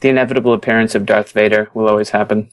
the inevitable appearance of Darth Vader will always happen.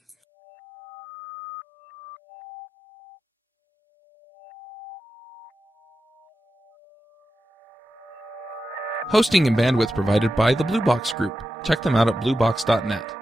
Hosting and bandwidth provided by the Blue Box Group. Check them out at bluebox.net.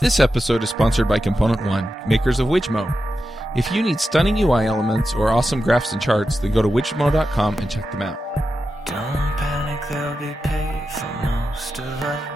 This episode is sponsored by Component One, makers of Wijmo. If you need stunning UI elements or awesome graphs and charts, then go to wijmo.com and check them out.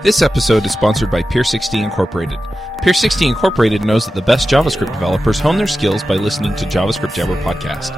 This episode is sponsored by Peer60 Incorporated. Peer60 Incorporated knows that the best JavaScript developers hone their skills by listening to JavaScript Jabber podcast.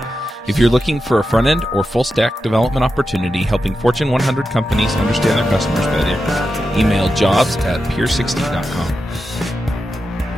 If you're looking for a front end or full stack development opportunity helping Fortune 100 companies understand their customers better, email jobs at peer60.com.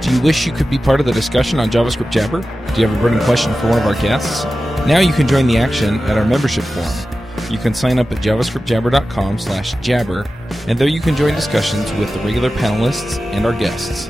Do you wish you could be part of the discussion on JavaScript Jabber? Do you have a burning question for one of our guests? Now you can join the action at our membership forum. You can sign up at javascriptjabber.com slash jabber, and there you can join discussions with the regular panelists and our guests.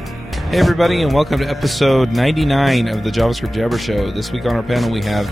Hey everybody, and welcome to episode 99 of the JavaScript Jabber Show. This week on our panel we have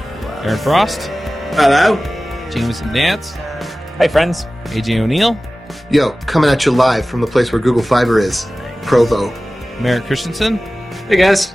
Aaron Frost, Hello. Jameson Dance, Hi, friends. AJ O'Neal, Yo, coming at you live from the place where Google Fiber is, Provo. Merrick Christensen. Hey, guys.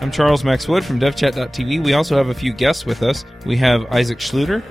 I'm Charles Max Wood from DevChat.tv. We also have a few guests with us. We have Isaac Schlueter,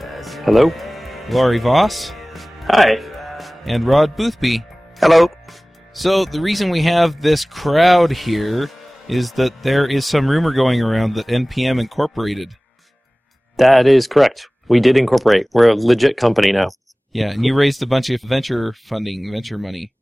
Hello. Laurie Voss, Hi. and Rod Boothby. Hello. So the reason we have this crowd here is that there is some rumor going around that NPM Incorporated. That is correct. We did incorporate. We're a legit company now. Yeah, and you raised a bunch of venture funding, venture money.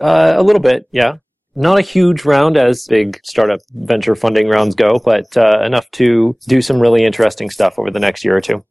Uh, a little bit, yeah. Not a huge round as big startup venture funding rounds go, but uh, enough to do some really interesting stuff over the next year or two.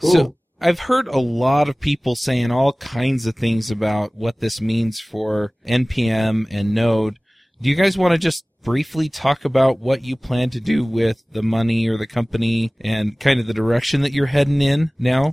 Cool. So I've heard a lot of people saying all kinds of things about what this means for NPM and Node. Do you guys want to just briefly talk about what you plan to do with the money or the company and kind of the direction that you're heading in now?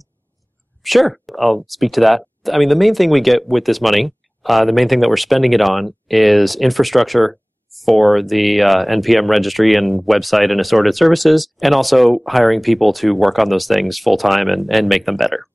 Sure, I'll speak to that. I mean, the main thing we get with this money, uh, the main thing that we're spending it on is infrastructure for the uh, NPM registry and website and assorted services, and also hiring people to work on those things full time and, and make them better.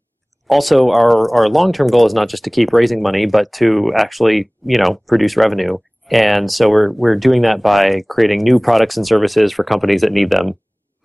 Also, our, our long term goal is not just to keep raising money, but to actually, you know, produce revenue. And so we're, we're doing that by creating new products and services for companies that need them.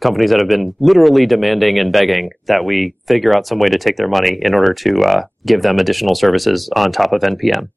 Companies that have been literally demanding and begging that we figure out some way to take their money in order to uh, give them additional services on top of NPM.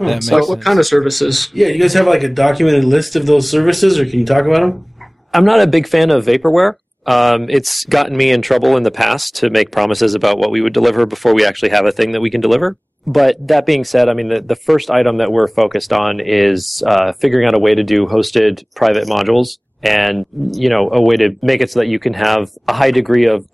That so makes what sense. kind of services? Yeah, you guys have like a documented list of those services, or can you talk about them? I'm not a big fan of vaporware. Um, it's gotten me in trouble in the past to make promises about what we would deliver before we actually have a thing that we can deliver. But that being said, I mean, the, the first item that we're focused on is uh, figuring out a way to do hosted private modules and, you know, a way to make it so that you can have a high degree of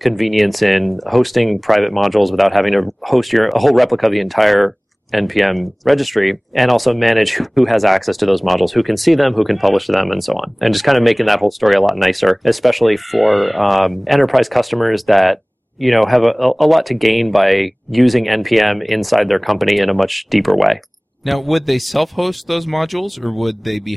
convenience in hosting private modules without having to host your a whole replica of the entire NPM registry and also manage who has access to those modules, who can see them, who can publish them, and so on. And just kind of making that whole story a lot nicer, especially for um, enterprise customers that you know have a, a lot to gain by using NPM inside their company in a much deeper way. Now, would they self-host those modules, or would they be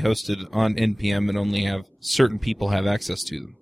hosted on NPM and only have certain people have access to them?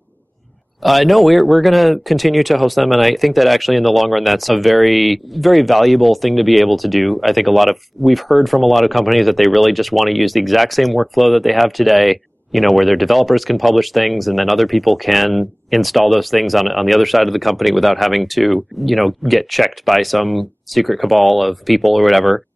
Uh, no, we're we're going to continue to host them, and I think that actually in the long run, that's a very very valuable thing to be able to do. I think a lot of we've heard from a lot of companies that they really just want to use the exact same workflow that they have today. You know, where their developers can publish things, and then other people can install those things on on the other side of the company without having to you know get checked by some secret cabal of people or whatever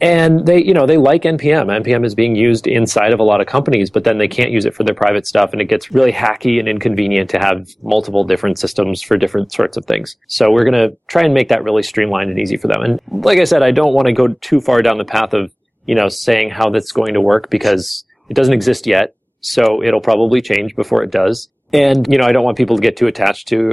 and they you know they like npm npm is being used inside of a lot of companies but then they can't use it for their private stuff and it gets really hacky and inconvenient to have multiple different systems for different sorts of things. So we're going to try and make that really streamlined and easy for them. And like i said i don't want to go too far down the path of you know saying how that's going to work because it doesn't exist yet so it'll probably change before it does. And you know i don't want people to get too attached to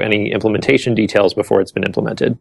any implementation details before it's been implemented.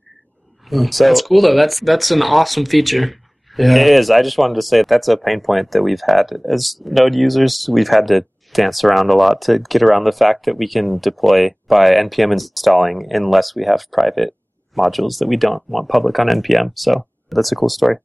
Hmm, so That's cool though. That's that's an awesome feature. Yeah. It is. I just wanted to say that's a pain point that we've had as Node users. We've had to dance around a lot to get around the fact that we can deploy by npm installing unless we have private modules that we don't want public on npm. So that's a cool story.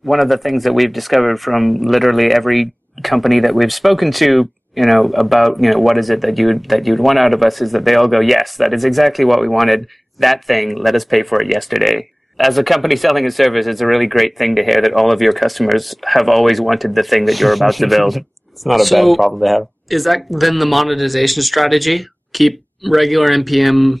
One of the things that we've discovered from literally every company that we've spoken to, you know, about, you know, what is it that you that you'd want out of us is that they all go, yes, that is exactly what we wanted. That thing, let us pay for it yesterday. As a company selling a service, it's a really great thing to hear that all of your customers have always wanted the thing that you're about to build. It's not a So- bad problem to have. Is that then the monetization strategy? Keep regular npm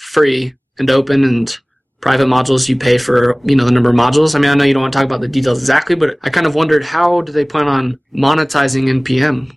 free and open, and private modules you pay for you know the number of modules. I mean, I know you don't want to talk about the details exactly, but I kind of wondered how do they plan on monetizing npm?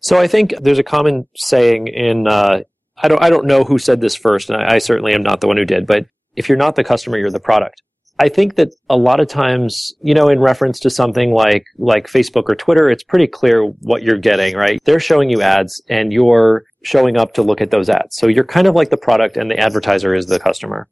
So I think there's a common saying in uh, I don't I don't know who said this first, and I, I certainly am not the one who did. But if you're not the customer, you're the product. I think that a lot of times, you know, in reference to something like like Facebook or Twitter, it's pretty clear what you're getting, right? They're showing you ads, and you're showing up to look at those ads. So you're kind of like the product, and the advertiser is the customer.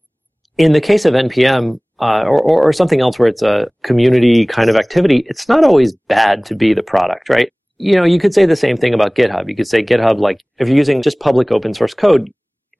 In the case of NPM, uh, or, or, or something else where it's a community kind of activity, it's not always bad to be the product, right? you know, you could say the same thing about GitHub. You could say GitHub, like, if you're using just public open source code,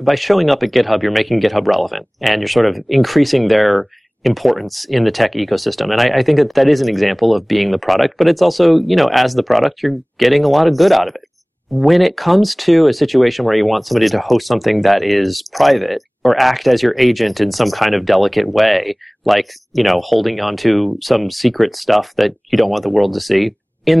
by showing up at GitHub, you're making GitHub relevant and you're sort of increasing their importance in the tech ecosystem. And I, I think that that is an example of being the product, but it's also, you know, as the product, you're getting a lot of good out of it. When it comes to a situation where you want somebody to host something that is private or act as your agent in some kind of delicate way, like, you know, holding onto some secret stuff that you don't want the world to see, in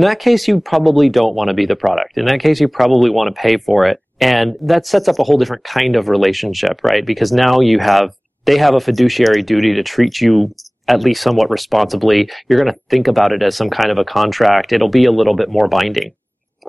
that case, you probably don't want to be the product. In that case, you probably want to pay for it. And that sets up a whole different kind of relationship, right? Because now you have, they have a fiduciary duty to treat you at least somewhat responsibly. You're going to think about it as some kind of a contract. It'll be a little bit more binding.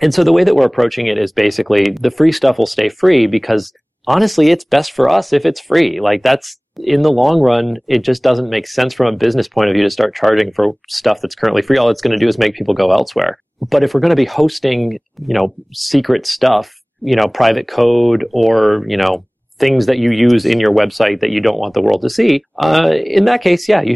And so the way that we're approaching it is basically the free stuff will stay free because honestly, it's best for us if it's free. Like that's in the long run, it just doesn't make sense from a business point of view to start charging for stuff that's currently free. All it's going to do is make people go elsewhere. But if we're going to be hosting, you know, secret stuff, you know, private code or, you know, things that you use in your website that you don't want the world to see, uh, in that case, yeah, you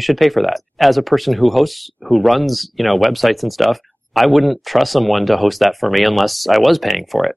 should pay for that. As a person who hosts, who runs, you know, websites and stuff, I wouldn't trust someone to host that for me unless I was paying for it.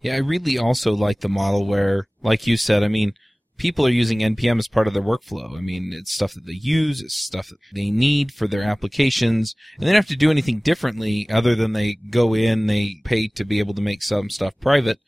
Yeah, I really also like the model where, like you said, I mean, people are using NPM as part of their workflow. I mean, it's stuff that they use, it's stuff that they need for their applications, and they don't have to do anything differently other than they go in, they pay to be able to make some stuff private.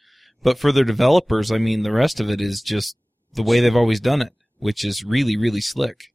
But for their developers, I mean, the rest of it is just the way they've always done it, which is really, really slick.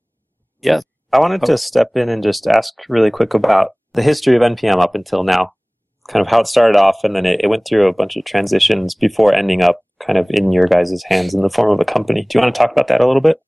Yeah. I wanted to step in and just ask really quick about the history of NPM up until now. Kind of how it started off, and then it, it went through a bunch of transitions before ending up kind of in your guys' hands in the form of a company. Do you want to talk about that a little bit?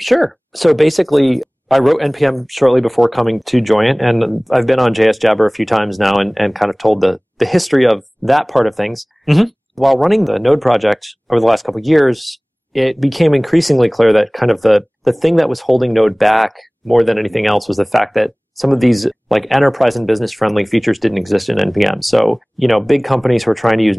Sure. So basically, I wrote NPM shortly before coming to Joyent, and I've been on JS Jabber a few times now and, and kind of told the, the history of that part of things. Mhm. While running the Node project over the last couple years, it became increasingly clear that kind of the, the thing that was holding Node back more than anything else was the fact that some of these like enterprise and business friendly features didn't exist in NPM. So, you know, big companies who are trying to use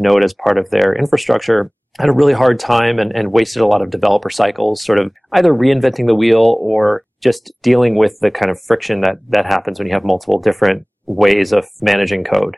Node as part of their infrastructure had a really hard time and, and wasted a lot of developer cycles, sort of either reinventing the wheel or just dealing with the kind of friction that, that happens when you have multiple different ways of managing code.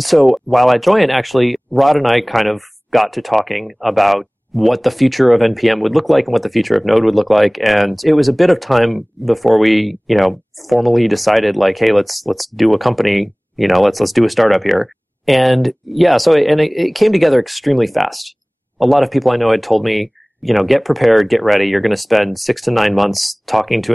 So while at Joyent, actually, Rod and I kind of got to talking about what the future of NPM would look like and what the future of Node would look like. And it was a bit of time before we, you know, formally decided like, hey, let's, let's do a company, you know, let's, let's do a startup here. And yeah, so, and it, it came together extremely fast. A lot of people I know had told me, you know, get prepared, get ready. You're going to spend six to nine months talking to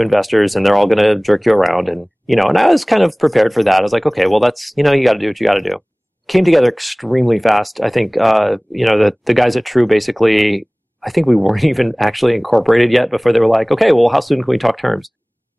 investors and they're all going to jerk you around. And, you know, and I was kind of prepared for that. I was like, okay, well, that's, you know, you got to do what you got to do came together extremely fast. I think, uh, you know, the, the guys at True basically, I think we weren't even actually incorporated yet before they were like, okay, well, how soon can we talk terms?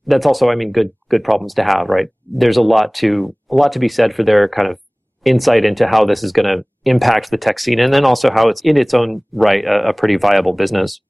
That's also, I mean, good, good problems to have, right? There's a lot to, a lot to be said for their kind of insight into how this is going to impact the tech scene and then also how it's in its own right, a, a pretty viable business.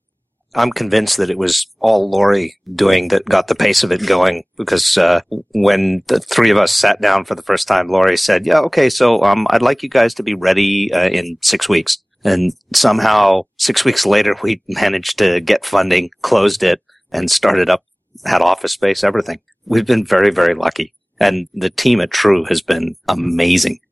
I'm convinced that it was all Laurie doing that got the pace of it going because uh, when the three of us sat down for the first time, Laurie said, "Yeah, okay, so um, I'd like you guys to be ready uh, in six weeks." And somehow, six weeks later, we managed to get funding, closed it, and started up, had office space, everything. We've been very, very lucky. And the team at True has been amazing.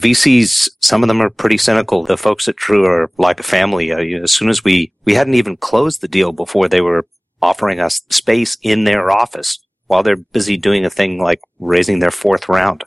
VCs, some of them are pretty cynical. The folks at True are like a family. Uh, as soon as we, we hadn't even closed the deal before they were offering us space in their office while they're busy doing a thing like raising their fourth round.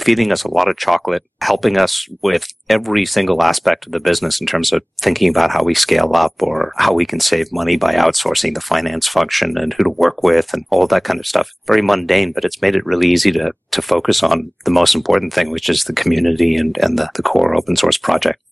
Feeding us a lot of chocolate, helping us with every single aspect of the business in terms of thinking about how we scale up or how we can save money by outsourcing the finance function and who to work with and all that kind of stuff. Very mundane, but it's made it really easy to, to focus on the most important thing, which is the community and, and the, the core open source project.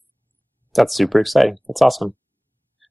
That's super exciting. That's awesome.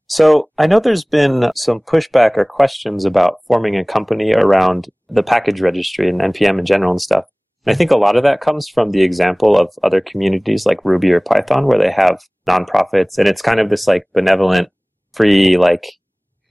So I know there's been some pushback or questions about forming a company around the package registry and NPM in general and stuff. And I think a lot of that comes from the example of other communities like Ruby or Python where they have nonprofits and it's kind of this like benevolent, free, like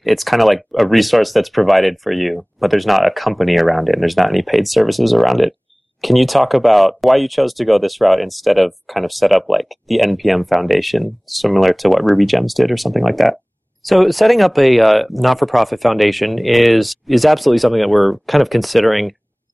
it's kind of like a resource that's provided for you, but there's not a company around it and there's not any paid services around it. Can you talk about why you chose to go this route instead of kind of set up like the NPM Foundation, similar to what Ruby Gems did or something like that? So setting up a uh, not-for-profit foundation is is absolutely something that we're kind of considering.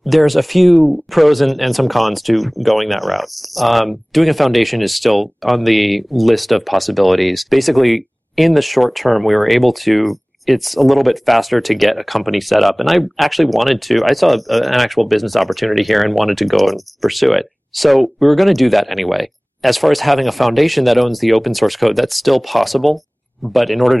There's a few pros and, and some cons to going that route. Um, doing a foundation is still on the list of possibilities. Basically, in the short term, we were able to. It's a little bit faster to get a company set up, and I actually wanted to. I saw a, an actual business opportunity here and wanted to go and pursue it. So we were going to do that anyway. As far as having a foundation that owns the open source code, that's still possible. But in order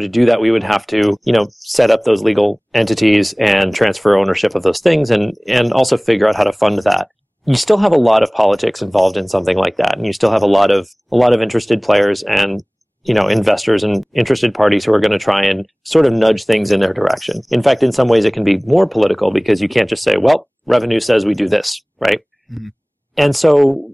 to do that, we would have to, you know, set up those legal entities and transfer ownership of those things and, and also figure out how to fund that. You still have a lot of politics involved in something like that. And you still have a lot of, a lot of interested players and, you know, investors and interested parties who are going to try and sort of nudge things in their direction. In fact, in some ways it can be more political because you can't just say, well, revenue says we do this, right? Mm-hmm. And so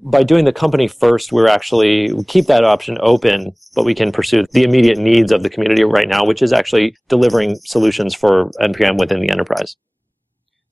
by doing the company first, we're actually we keep that option open, but we can pursue the immediate needs of the community right now, which is actually delivering solutions for NPM within the enterprise.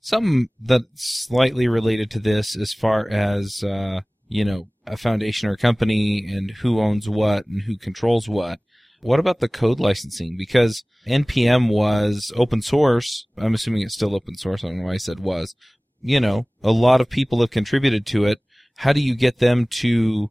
Something that's slightly related to this as far as, uh, you know, a foundation or a company and who owns what and who controls what. What about the code licensing? Because NPM was open source. I'm assuming it's still open source. I don't know why I said was, you know, a lot of people have contributed to it. How do you get them to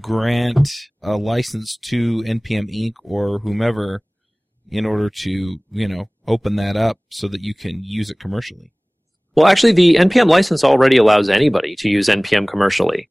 grant a license to NPM Inc. or whomever in order to, you know, open that up so that you can use it commercially? Well, actually, the NPM license already allows anybody to use NPM commercially.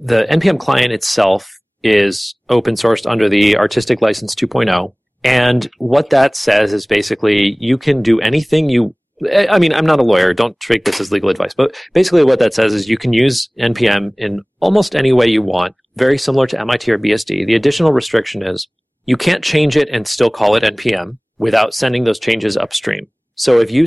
The NPM client itself is open sourced under the Artistic License 2.0. And what that says is basically you can do anything you I mean, I'm not a lawyer. Don't take this as legal advice. But basically, what that says is you can use NPM in almost any way you want, very similar to MIT or BSD. The additional restriction is you can't change it and still call it NPM without sending those changes upstream. So if you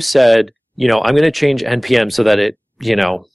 said, you know, I'm going to change NPM so that it, you know,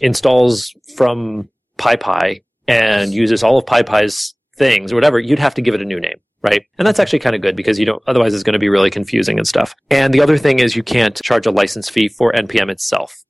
installs from PyPI and uses all of PyPI's things or whatever, you'd have to give it a new name right? And that's actually kind of good because you don't, otherwise it's going to be really confusing and stuff. And the other thing is you can't charge a license fee for NPM itself.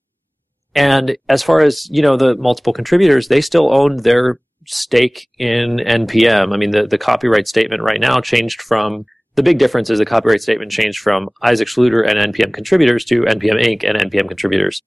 And as far as, you know, the multiple contributors, they still own their stake in NPM. I mean, the, the copyright statement right now changed from, the big difference is the copyright statement changed from Isaac Schlueter and NPM contributors to NPM Inc. and NPM contributors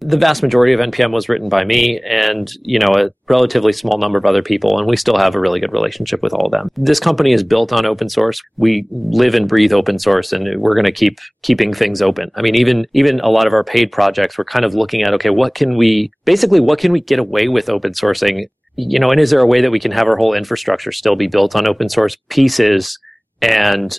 the vast majority of npm was written by me and you know a relatively small number of other people and we still have a really good relationship with all of them. This company is built on open source. We live and breathe open source and we're going to keep keeping things open. I mean even even a lot of our paid projects we're kind of looking at okay what can we basically what can we get away with open sourcing? You know and is there a way that we can have our whole infrastructure still be built on open source pieces and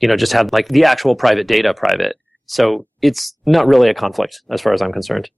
you know just have like the actual private data private? So it's not really a conflict as far as i'm concerned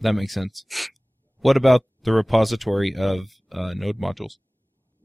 that makes sense. What about the repository of uh, node modules?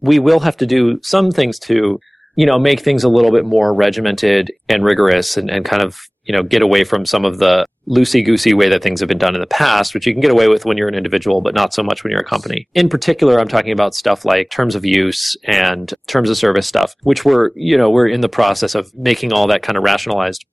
We will have to do some things to, you know, make things a little bit more regimented and rigorous and, and kind of, you know, get away from some of the loosey goosey way that things have been done in the past, which you can get away with when you're an individual, but not so much when you're a company. In particular, I'm talking about stuff like terms of use and terms of service stuff, which we're, you know, we're in the process of making all that kind of rationalized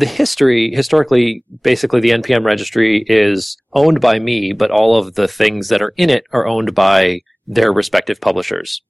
the history, historically, basically the NPM registry is owned by me, but all of the things that are in it are owned by their respective publishers.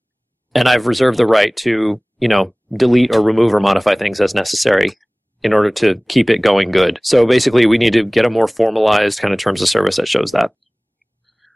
And I've reserved the right to, you know, delete or remove or modify things as necessary in order to keep it going good. So basically, we need to get a more formalized kind of terms of service that shows that.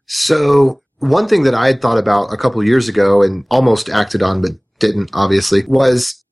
So one thing that I had thought about a couple years ago and almost acted on, but didn't obviously was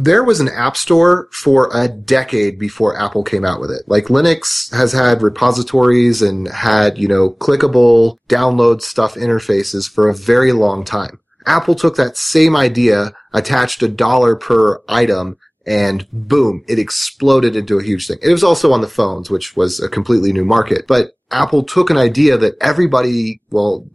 there was an app store for a decade before Apple came out with it. Like Linux has had repositories and had, you know, clickable download stuff interfaces for a very long time. Apple took that same idea, attached a dollar per item, and boom, it exploded into a huge thing. It was also on the phones, which was a completely new market, but Apple took an idea that everybody, well,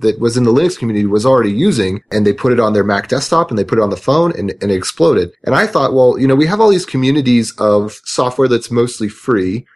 that was in the Linux community was already using and they put it on their Mac desktop and they put it on the phone and, and it exploded. And I thought, well, you know, we have all these communities of software that's mostly free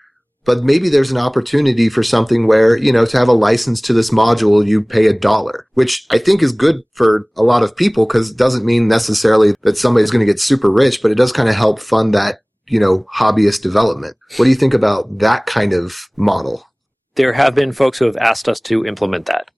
but maybe there's an opportunity for something where, you know, to have a license to this module, you pay a dollar, which I think is good for a lot of people because it doesn't mean necessarily that somebody's going to get super rich, but it does kind of help fund that, you know, hobbyist development. What do you think about that kind of model? There have been folks who have asked us to implement that.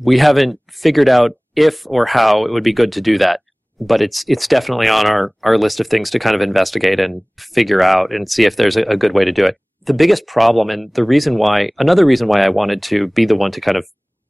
We haven't figured out if or how it would be good to do that but it's it's definitely on our our list of things to kind of investigate and figure out and see if there's a, a, good way to do it the biggest problem and the reason why, another reason why I wanted to be the one to kind of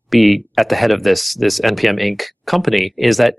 be at the head of this, this NPM Inc. company is that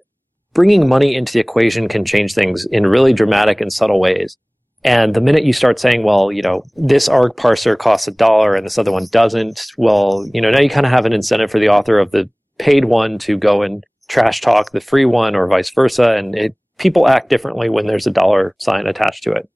bringing money into the equation can change things in really dramatic and subtle ways. And the minute you start saying, well, you know, this arg parser costs a dollar and this other one doesn't, well, you know, now you kind of have an incentive for the author of the paid one to go and trash talk the free one or vice versa. And it, people act differently when there's a dollar sign attached to it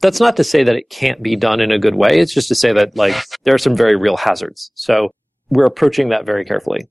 that's not to say that it can't be done in a good way. It's just to say that like there are some very real hazards. So we're approaching that very carefully.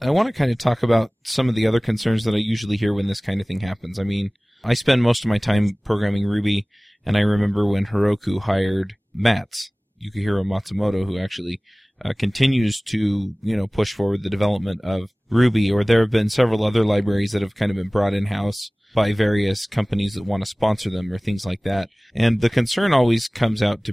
I want to kind of talk about some of the other concerns that I usually hear when this kind of thing happens. I mean, I spend most of my time programming Ruby, and I remember when Heroku hired Matz, Yukihiro Matsumoto, who actually uh, continues to, you know, push forward the development of Ruby, or there have been several other libraries that have kind of been brought in-house by various companies that want to sponsor them or things like that. And the concern always comes out to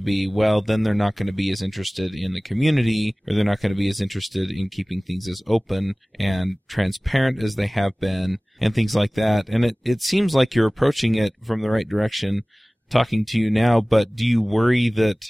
be, well, then they're not going to be as interested in the community or they're not going to be as interested in keeping things as open and transparent as they have been and things like that. And it, it seems like you're approaching it from the right direction talking to you now, but do you worry that,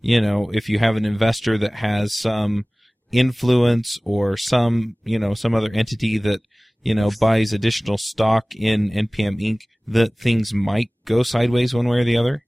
you know, if you have an investor that has some influence or some, you know, some other entity that you know, buys additional stock in NPM Inc., that things might go sideways one way or the other?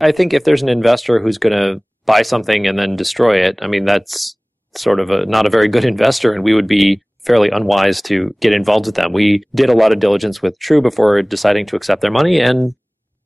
I think if there's an investor who's going to buy something and then destroy it, I mean, that's sort of a, not a very good investor, and we would be fairly unwise to get involved with them. We did a lot of diligence with True before deciding to accept their money, and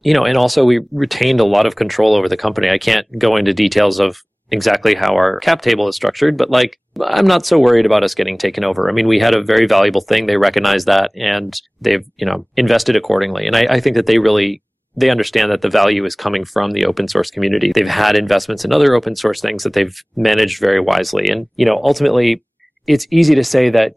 you know, and also we retained a lot of control over the company. I can't go into details of exactly how our cap table is structured, but like, I'm not so worried about us getting taken over. I mean, we had a very valuable thing. They recognize that and they've, you know, invested accordingly. And I, I think that they really, they understand that the value is coming from the open source community. They've had investments in other open source things that they've managed very wisely. And, you know, ultimately it's easy to say that,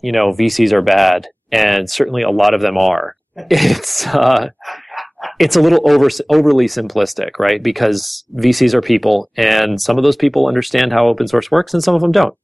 you know, VCs are bad and certainly a lot of them are. It's, uh, it's a little over overly simplistic, right? Because VCs are people, and some of those people understand how open source works, and some of them don't.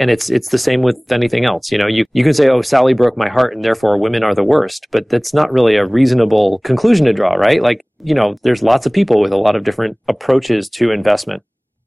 And it's it's the same with anything else. You know, you you can say, "Oh, Sally broke my heart, and therefore women are the worst," but that's not really a reasonable conclusion to draw, right? Like, you know, there's lots of people with a lot of different approaches to investment.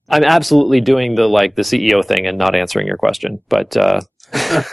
I'm absolutely doing the like the CEO thing and not answering your question, but. uh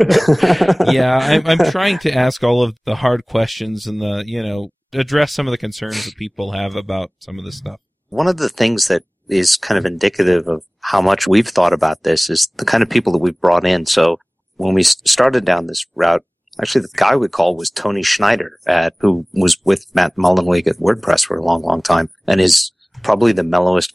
yeah, I'm, I'm trying to ask all of the hard questions and the, you know, address some of the concerns that people have about some of this stuff. One of the things that is kind of indicative of how much we've thought about this is the kind of people that we've brought in. So when we started down this route, actually the guy we called was Toni Schneider at, who was with Matt Mullenweg at WordPress for a long, long time and is probably the mellowest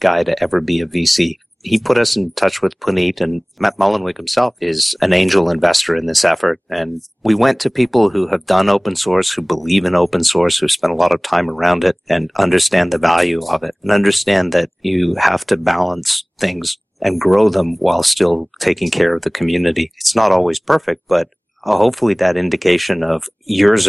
guy to ever be a VC he put us in touch with Puneet and Matt Mullenweg himself is an angel investor in this effort. And we went to people who have done open source, who believe in open source, who spent a lot of time around it and understand the value of it and understand that you have to balance things and grow them while still taking care of the community. It's not always perfect, but hopefully that indication of years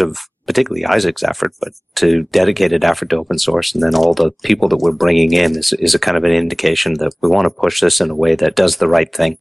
of particularly Isaac's effort, but to dedicated effort to open source. And then all the people that we're bringing in is, is a kind of an indication that we want to push this in a way that does the right thing.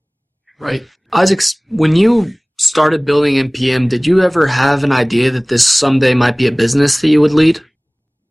Right. Isaac's, when you started building NPM, did you ever have an idea that this someday might be a business that you would lead?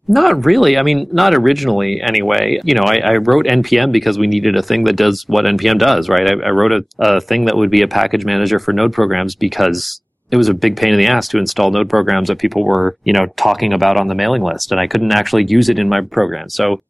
Not really. I mean, not originally anyway. You know, I, I, wrote NPM because we needed a thing that does what NPM does, right? I, I wrote a, a, thing that would be a package manager for node programs because it was a big pain in the ass to install node programs that people were, you know, talking about on the mailing list and I couldn't actually use it in my program. So,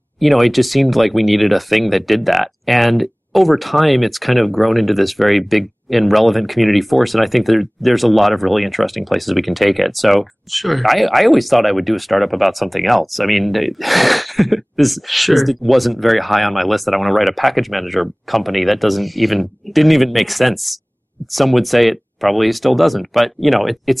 you know, it just seemed like we needed a thing that did that. And over time, it's kind of grown into this very big and relevant community force. And I think there, there's a lot of really interesting places we can take it. So Sure. I, I always thought I would do a startup about something else. I mean, this, Sure. this wasn't very high on my list that I want to write a package manager company that doesn't even, didn't even make sense. Some would say it probably still doesn't, but you know, it, it's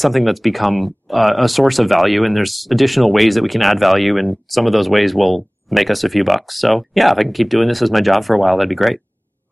something that's become uh, a source of value and there's additional ways that we can add value and some of those ways will make us a few bucks. So yeah, if I can keep doing this as my job for a while, that'd be great.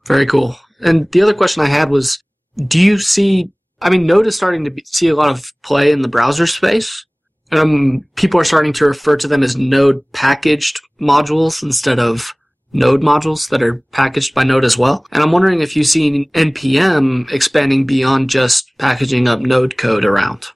Very cool. And the other question I had was, do you see? I mean, Node is starting to be, see a lot of play in the browser space. Um, people are starting to refer to them as Node packaged modules instead of Node modules that are packaged by Node as well. And I'm wondering if you've seen NPM expanding beyond just packaging up Node code around.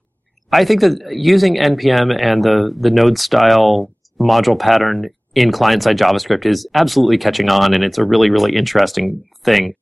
I think that using NPM and the, the node style module pattern in client side JavaScript is absolutely catching on and it's a really, really interesting thing.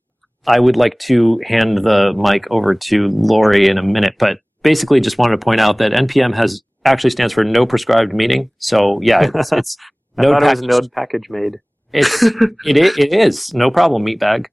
I would like to hand the mic over to Laurie in a minute, but basically just wanted to point out that NPM has actually stands for no prescribed meaning. So yeah, it's, it's I thought it was node package made. It's, it, it is no problem, meatbag.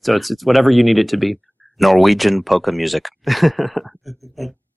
So it's, it's whatever you need it to be. Norwegian polka music.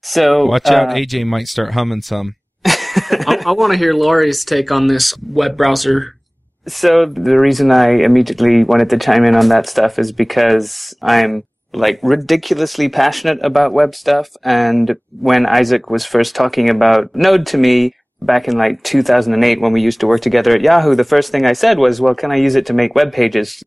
So Watch out, uh, AJ might start humming some. I, I want to hear Laurie's take on this web browser. So the reason I immediately wanted to chime in on that stuff is because I'm like ridiculously passionate about web stuff. And when Isaac was first talking about Node to me back in like 2008 when we used to work together at Yahoo, the first thing I said was, well, can I use it to make web pages?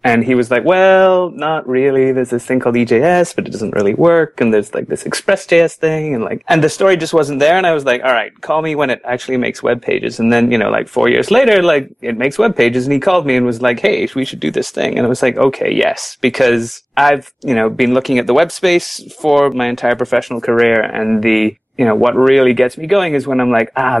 And he was like, well, not really. There's this thing called EJS, but it doesn't really work. And there's like this ExpressJS thing and like, and the story just wasn't there. And I was like, all right, call me when it actually makes web pages. And then, you know, like four years later, like it makes web pages and he called me and was like, Hey, we should do this thing. And I was like, okay, yes, because I've, you know, been looking at the web space for my entire professional career and the, you know, what really gets me going is when I'm like, ah,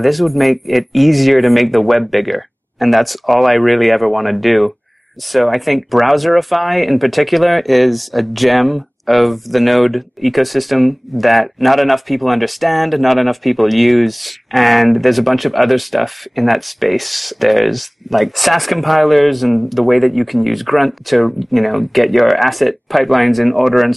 this would make it easier to make the web bigger. And that's all I really ever want to do. So I think Browserify in particular is a gem of the Node ecosystem that not enough people understand, not enough people use. And there's a bunch of other stuff in that space. There's like Sass compilers and the way that you can use Grunt to, you know, get your asset pipelines in order and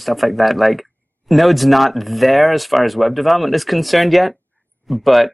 stuff like that. Like Node's not there as far as web development is concerned yet, but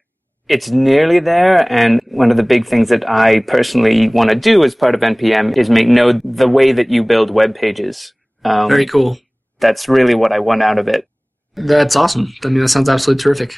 it's nearly there. And one of the big things that I personally want to do as part of NPM is make Node the way that you build web pages. Um, Very cool. that's really what I want out of it. That's awesome. I mean, that sounds absolutely terrific.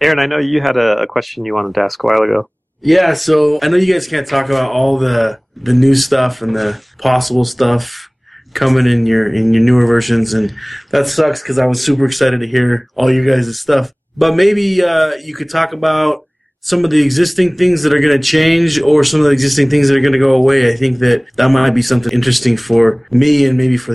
Aaron, I know you had a, a question you wanted to ask a while ago. Yeah, so I know you guys can't talk about all the the new stuff and the possible stuff coming in your in your newer versions, and that sucks because I was super excited to hear all you guys' stuff. But maybe uh, you could talk about some of the existing things that are going to change, or some of the existing things that are going to go away. I think that that might be something interesting for me and maybe for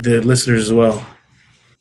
the listeners as well.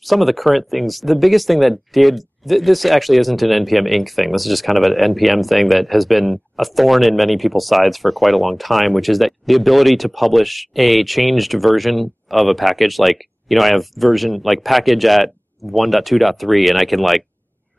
some of the current things, the biggest thing that did, th- this actually isn't an NPM Inc. thing. This is just kind of an NPM thing that has been a thorn in many people's sides for quite a long time, which is that the ability to publish a changed version of a package, like, you know, I have version, like package at 1.2.3 and I can like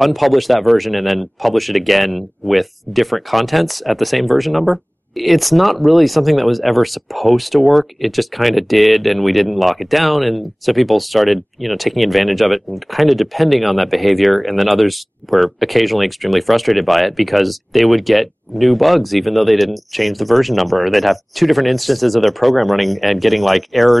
unpublish that version and then publish it again with different contents at the same version number. It's not really something that was ever supposed to work. It just kind of did, and we didn't lock it down. And so people started, you know, taking advantage of it and kind of depending on that behavior. And then others were occasionally extremely frustrated by it because they would get new bugs even though they didn't change the version number. Or they'd have two different instances of their program running and getting like error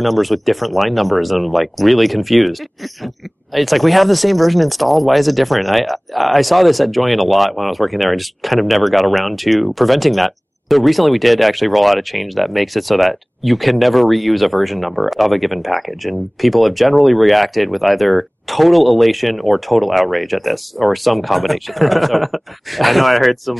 numbers with different line numbers and like really confused. it's like we have the same version installed. Why is it different? I I saw this at Joyent a lot when I was working there. and just kind of never got around to preventing that. So recently we did actually roll out a change that makes it so that you can never reuse a version number of a given package. And people have generally reacted with either total elation or total outrage at this, or some combination. so, I know I heard some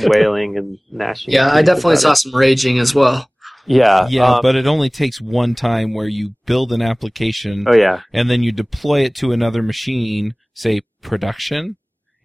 wailing and gnashing. Yeah, I definitely saw it. some raging as well. yeah. Yeah, um, but it only takes one time where you build an application Oh yeah, and then you deploy it to another machine, say production,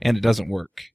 and it doesn't work.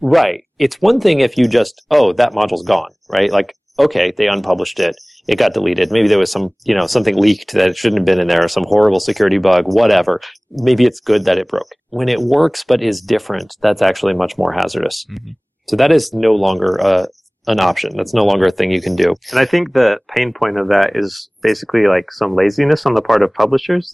Right. It's one thing if you just, oh, that module's gone, right? Like, okay, they unpublished it. it got deleted. Maybe there was some, you know, something leaked that it shouldn't have been in there, or some horrible security bug, whatever. Maybe it's good that it broke. When it works but is different, that's actually much more hazardous. Mhm. So that is no longer uh, an option. That's no longer a thing you can do. And I think the pain point of that is basically like some laziness on the part of publishers.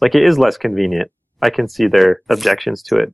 Like it is less convenient. I can see their objections to it.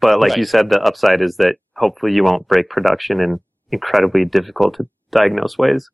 But like Right. you said, the upside is that hopefully you won't break production in incredibly difficult to diagnose ways.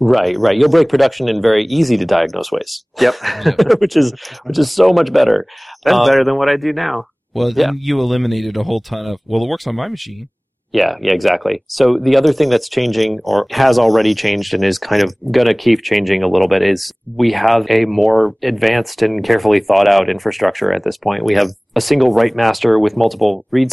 Right, right. You'll break production in very easy to diagnose ways, Yep. which is which is so much better. That's Um, better than what I do now. Well, Yeah. then you eliminated a whole ton of. Well, it works on my machine. Yeah, yeah, exactly. So the other thing that's changing or has already changed and is kind of gonna keep changing a little bit is we have a more advanced and carefully thought out infrastructure at this point. We have a single write master with multiple read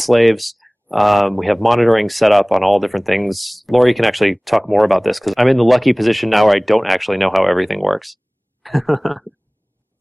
slaves. Um, we have monitoring set up on all different things. Laurie can actually talk more about this because I'm in the lucky position now where I don't actually know how everything works.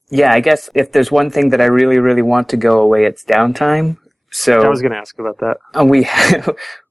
Yeah, I guess if there's one thing that I really, really want to go away, it's downtime. So I was going to ask about that. and we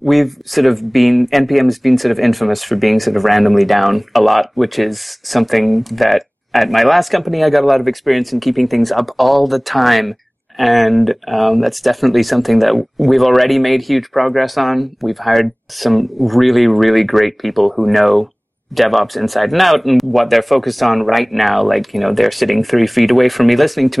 we've sort of been npm has been sort of infamous for being sort of randomly down a lot which is something that at my last company i got a lot of experience in keeping things up all the time. And um, that's definitely something that we've already made huge progress on. We've hired some really really great people who know DevOps inside and out. And what they're focused on right now, like, you know, they're sitting three feet away from me listening to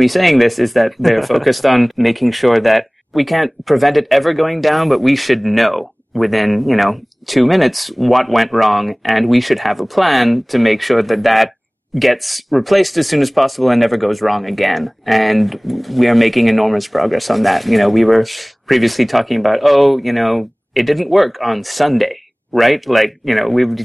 me saying this is that they're focused on making sure that we can't prevent it ever going down, but we should know within, you know, two minutes what went wrong. And we should have a plan to make sure that that gets replaced as soon as possible and never goes wrong again. And we are making enormous progress on that. You know, we were previously talking about, oh, you know, it didn't work on Sunday. Right? Like, you know, we would be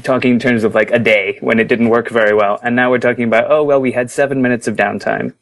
talking in terms of like a day when it didn't work very well. And now we're talking about, oh, well, we had seven minutes of downtime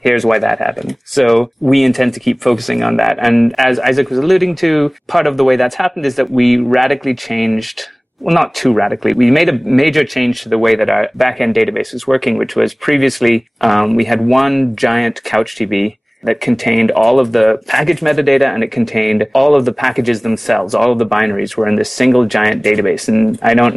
here's why that happened. So we intend to keep focusing on that. And as Isaac was alluding to, part of the way that's happened is that we radically changed well, not too radically. We made a major change to the way that our backend database is working, which was previously um, we had one giant couch CouchDB that contained all of the package metadata and it contained all of the packages themselves. All of the binaries were in this single giant database. And I don't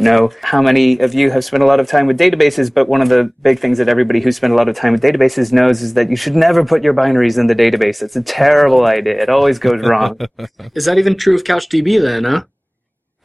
know how many of you have spent a lot of time with databases, but one of the big things that everybody who spent a lot of time with databases knows is that you should never put your binaries in the database. It's a terrible idea. It always goes wrong. Is that even true of CouchDB then, huh?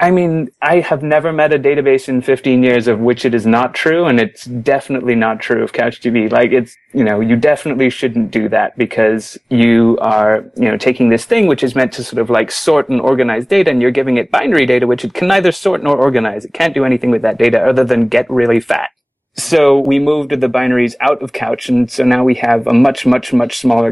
I mean, I have never met a database in 15 years of which it is not true, and it's definitely not true of CouchDB. Like, it's, you know, you definitely shouldn't do that because you are, you know, taking this thing which is meant to sort of like sort and organize data, and you're giving it binary data, which it can neither sort nor organize. It can't do anything with that data other than get really fat. So we moved the binaries out of Couch, and so now we have a much, much, much smaller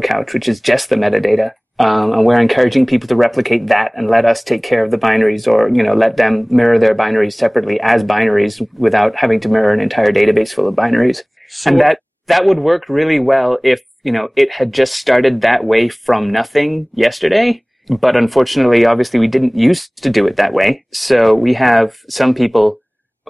Couch, which is just the metadata. Um, and we're encouraging people to replicate that and let us take care of the binaries or, you know, let them mirror their binaries separately as binaries without having to mirror an entire database full of binaries. And that, that would work really well if, you know, it had just started that way from nothing yesterday. But unfortunately, obviously we didn't used to do it that way. So we have some people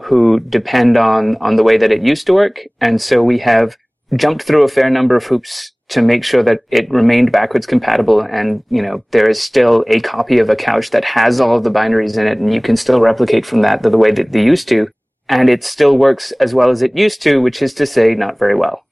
who depend on, on the way that it used to work. And so we have jumped through a fair number of hoops to make sure that it remained backwards compatible and you know there is still a copy of a couch that has all of the binaries in it and you can still replicate from that the, the way that they used to and it still works as well as it used to which is to say not very well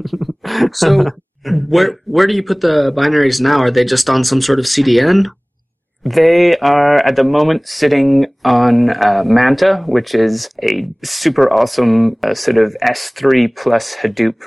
so where where do you put the binaries now? Are they just on some sort of CDN? They are at the moment sitting on uh, Manta, which is a super awesome uh, sort of S3 plus Hadoop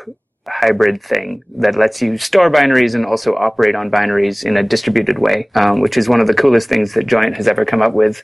hybrid thing that lets you store binaries and also operate on binaries in a distributed way, um, which is one of the coolest things that Joyent has ever come up with.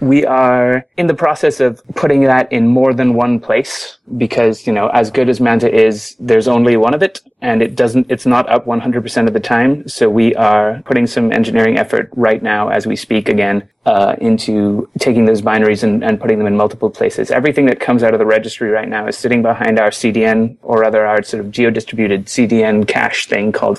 We are in the process of putting that in more than one place because, you know, as good as Manta is, there's only one of it and it doesn't, it's not up 100% of the time. So we are putting some engineering effort right now as we speak again, uh, into taking those binaries and, and putting them in multiple places. Everything that comes out of the registry right now is sitting behind our CDN or rather our sort of geo-distributed CDN cache thing called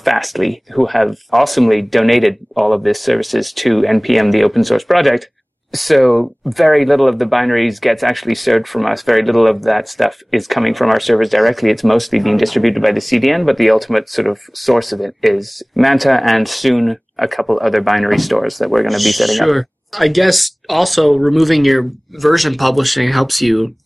Fastly, who have awesomely donated all of these services to NPM, the open source project. So very little of the binaries gets actually served from us. Very little of that stuff is coming from our servers directly. It's mostly being distributed by the CDN, but the ultimate sort of source of it is Manta and soon a couple other binary stores that we're going to be setting up. sure. up. I guess also removing your version publishing helps you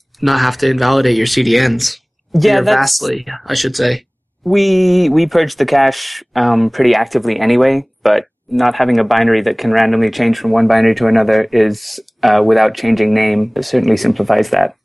not have to invalidate your CDNs. Yeah, vastly, I should say. we we purge the cache um, pretty actively anyway, but not having a binary that can randomly change from one binary to another is uh, without changing name. It certainly simplifies that.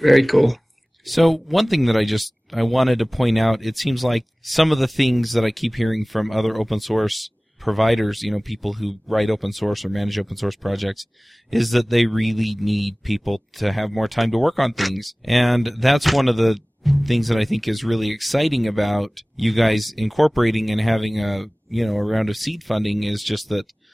Very cool. So one thing that I just I wanted to point out, it seems like some of the things that I keep hearing from other open source providers, you know, people who write open source or manage open source projects, is that they really need people to have more time to work on things. And that's one of the things that I think is really exciting about you guys incorporating and having a, you know, a round of seed funding is just that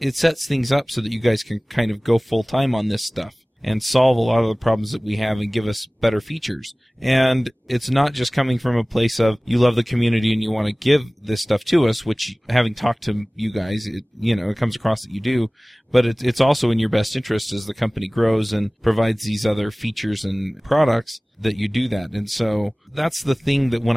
it sets things up so that you guys can kind of go full time on this stuff and solve a lot of the problems that we have and give us better features. And it's not just coming from a place of you love the community and you want to give this stuff to us, which having talked to you guys, it, you know, it comes across that you do, but it, it's also in your best interest as the company grows and provides these other features and products that you do that. And so that's the thing that when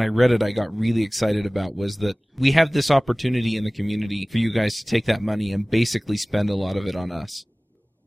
I read it, I got really excited about was that we have this opportunity in the community for you guys to take that money and basically spend a lot of it on us.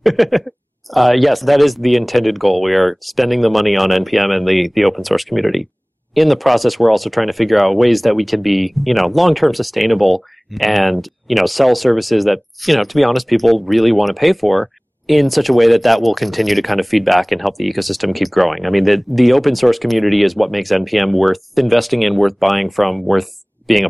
Uh, yes, that is the intended goal. We are spending the money on NPM and the, the open source community. In the process, we're also trying to figure out ways that we can be, you know, long-term sustainable Mhm. and, you know, sell services that, you know, to be honest, people really want to pay for in such a way that that will continue to kind of feed back and help the ecosystem keep growing. I mean, the, the open source community is what makes NPM worth investing in, worth buying from, worth being a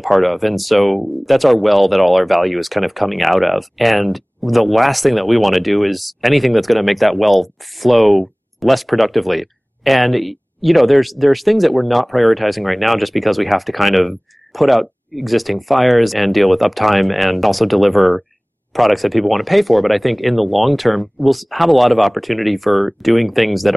part of. And so that's our well that all our value is kind of coming out of. And the last thing that we want to do is anything that's going to make that well flow less productively. And, you know, there's, there's things that we're not prioritizing right now just because we have to kind of put out existing fires and deal with uptime and also deliver products that people want to pay for. But I think in the long term, we'll have a lot of opportunity for doing things that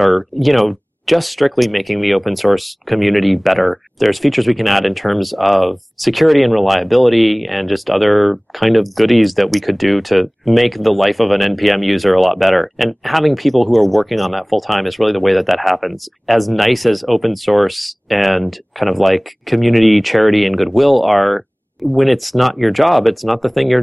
are, you know, just strictly making the open source community better. There's features we can add in terms of security and reliability and just other kind of goodies that we could do to make the life of an NPM user a lot better. And having people who are working on that full time is really the way that that happens. As nice as open source and kind of like community, charity, and goodwill are, when it's not your job, it's not the thing you're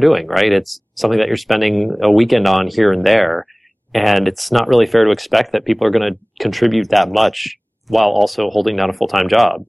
doing, right? It's something that you're spending a weekend on here and there. And it's not really fair to expect that people are going to contribute that much while also holding down a full-time job.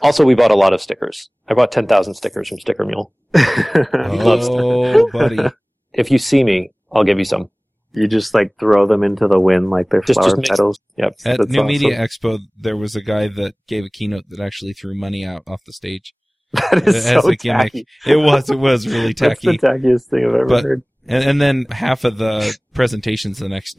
Also, we bought a lot of stickers. I bought 10,000 stickers from Sticker Mule. Love Oh, buddy. If you see me, I'll give you some. You just like throw them into the wind like they're Just- flower just mix- petals. Yep. At That's New awesome. Media Expo, there was a guy that gave a keynote that actually threw money out off the stage. That is As so a gimmick. tacky. It was, it was really tacky. That's the tackiest thing I've ever But- heard. And, and then half of the presentations the next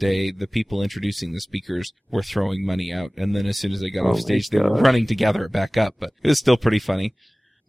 day, the people introducing the speakers were throwing money out. And then as soon as they got Oh off stage, they were running to gather it back up. But it was still pretty funny.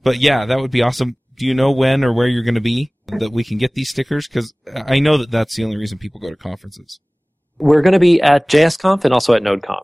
But yeah, that would be awesome. Do you know when or where you're going to be that we can get these stickers? Cause I know that that's the only reason people go to conferences. We're going to be at JSConf and also at NodeConf.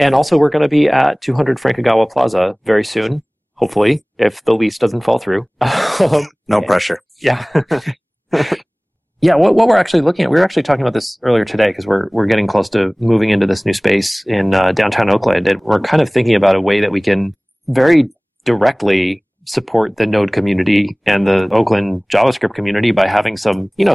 And also we're going to be at 200 Frank Ogawa Plaza very soon, hopefully, if the lease doesn't fall through. Um, No pressure. Yeah. yeah, what, what we're actually looking at, we were actually talking about this earlier today because we're, we're getting close to moving into this new space in uh, downtown Oakland. And we're kind of thinking about a way that we can very directly support the node community and the Oakland JavaScript community by having some, you know,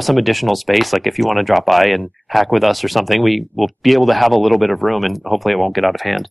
some additional space. Like if you want to drop by and hack with us or something, we will be able to have a little bit of room and hopefully it won't get out of hand.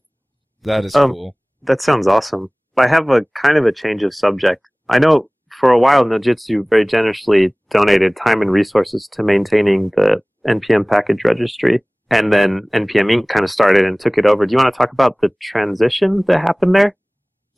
That is Um, cool. That sounds awesome. I have a kind of a change of subject. I know for a while Nodejitsu very generously donated time and resources to maintaining the NPM package registry. And then NPM Inc. kind of started and took it over. Do you want to talk about the transition that happened there?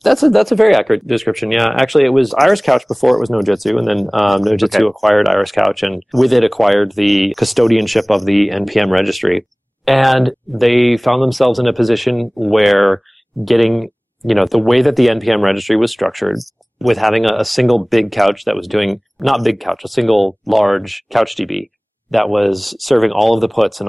That's a that's a very accurate description. Yeah, actually, it was Iris Couch before it was Nodejitsu, and then um, Nojitsu Okay. acquired Iris Couch, and with it acquired the custodianship of the NPM registry. And they found themselves in a position where getting, you know, the way that the NPM registry was structured, with having a, a single big couch that was doing not big couch, a single large CouchDB that was serving all of the puts and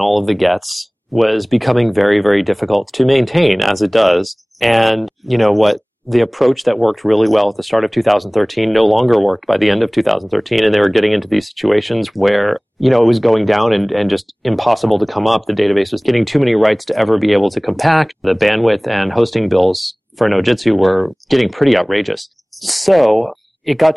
all of the gets was becoming very, very difficult to maintain as it does. And, you know, what the approach that worked really well at the start of 2013 no longer worked by the end of 2013. And they were getting into these situations where, you know, it was going down and, and just impossible to come up. The database was getting too many writes to ever be able to compact. The bandwidth and hosting bills for Nodejitsu were getting pretty outrageous. So it got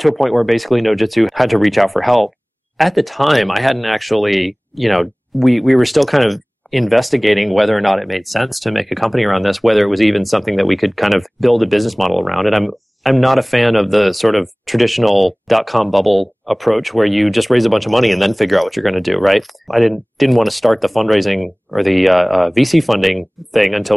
to a point where basically Nodejitsu had to reach out for help. At the time, I hadn't actually, you know, we, we were still kind of investigating whether or not it made sense to make a company around this, whether it was even something that we could kind of build a business model around. And I'm I'm not a fan of the sort of traditional dot com bubble approach where you just raise a bunch of money and then figure out what you're going to do, right? I didn't didn't want to start the fundraising or the uh, uh, VC funding thing until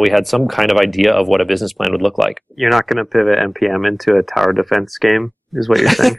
we had some kind of idea of what a business plan would look like. You're not going to pivot NPM into a tower defense game, is what you're saying.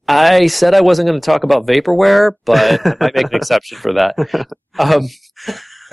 I said I wasn't going to talk about vaporware, but I might make an exception for that. Um,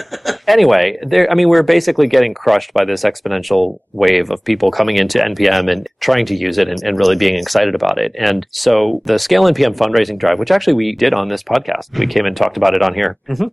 anyway, there. I mean, we're basically getting crushed by this exponential wave of people coming into NPM and trying to use it and, and, really being excited about it. And so the Scale NPM fundraising drive, which actually we did on this podcast, we came and talked about it on here. Mm-hmm.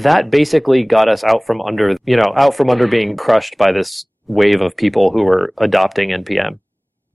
That basically got us out from under, you know, out from under being crushed by this wave of people who were adopting NPM.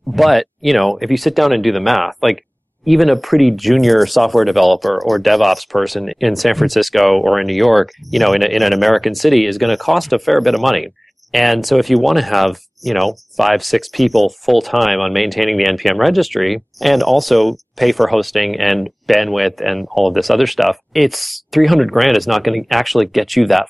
But, you know, if you sit down and do the math, like even a pretty junior software developer or DevOps person in San Francisco or in New York, you know, in, a, in an American city is going to cost a fair bit of money. And so if you want to have, you know, five, six people full time on maintaining the NPM registry and also pay for hosting and bandwidth and all of this other stuff, it's 300 grand is not going to actually get you that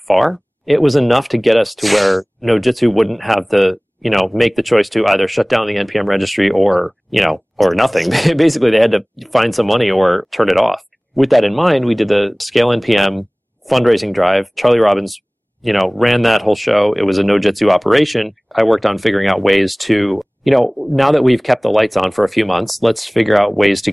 far. It was enough to get us to where Nodejitsu wouldn't have the you know, make the choice to either shut down the NPM registry or, you know, or nothing. Basically, they had to find some money or turn it off. With that in mind, we did the Scale NPM fundraising drive. Charlie Robbins, you know, ran that whole show. It was a Nodejitsu operation. I worked on figuring out ways to, you know, now that we've kept the lights on for a few months, let's figure out ways to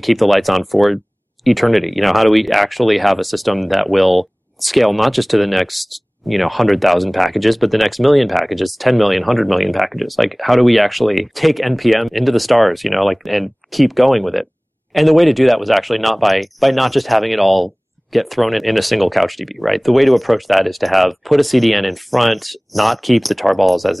keep the lights on for eternity. You know, how do we actually have a system that will scale not just to the next you know, 100,000 packages, but the next million packages, 10 million, 100 million packages. Like, how do we actually take NPM into the stars, you know, like, and keep going with it? And the way to do that was actually not by, by not just having it all get thrown in, in a single CouchDB, right? The way to approach that is to have put a CDN in front, not keep the tarballs as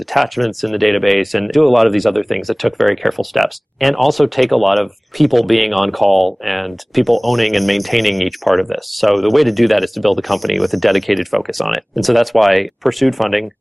attachments in the database, and do a lot of these other things that took very careful steps. And also take a lot of people being on call and people owning and maintaining each part of this. So the way to do that is to build a company with a dedicated focus on it. And so that's why pursued funding.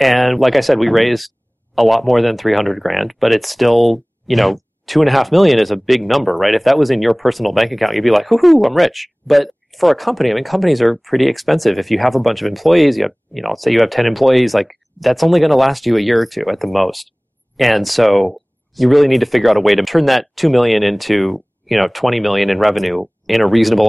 And like I said, we raised a lot more than 300 grand, but it's still, you know, two and a half million is a big number, right? If that was in your personal bank account, you'd be like, hoo I'm rich. But for a company, I mean, companies are pretty expensive. If you have a bunch of employees, you have, you know, say you have 10 employees, like that's only going to last you a year or two at the most. And so you really need to figure out a way to turn that 2 million into, you know, 20 million in revenue in a reasonable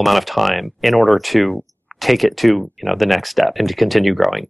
amount of time in order to take it to, you know, the next step and to continue growing.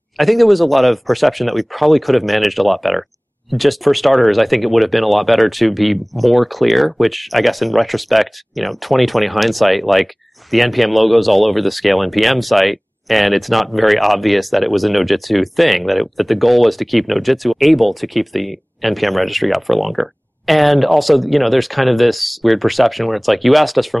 I think there was a lot of perception that we probably could have managed a lot better. Just for starters, I think it would have been a lot better to be more clear, which I guess in retrospect, you know, 2020 hindsight, like the NPM logos all over the Scale NPM site, and it's not very obvious that it was a Nodejitsu thing, that, it, that the goal was to keep Nodejitsu able to keep the NPM registry up for longer. And also, you know, there's kind of this weird perception where it's like, you asked us for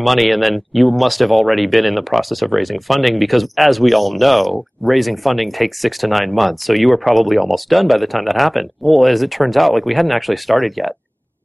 money and then you must have already been in the process of raising funding because as we all know, raising funding takes six to nine months. So you were probably almost done by the time that happened. Well, as it turns out, like we hadn't actually started yet.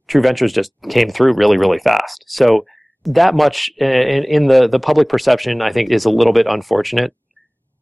True Ventures just came through really, really fast. So that much uh, in, in the, the public perception, I think, is a little bit unfortunate.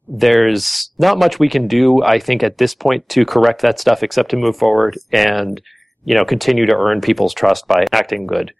There's not much we can do, I think, at this point to correct that stuff except to move forward and, you know, continue to earn people's trust by acting good.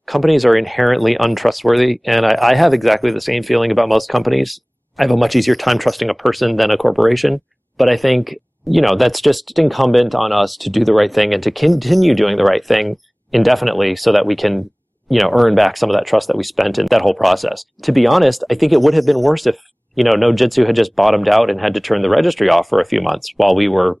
Companies are inherently untrustworthy, and I, I have exactly the same feeling about most companies. I have a much easier time trusting a person than a corporation. But I think, you know, that's just incumbent on us to do the right thing and to continue doing the right thing indefinitely so that we can you know, earn back some of that trust that we spent in that whole process. To be honest, I think it would have been worse if, you know, Nodejitsu had just bottomed out and had to turn the registry off for a few months while we were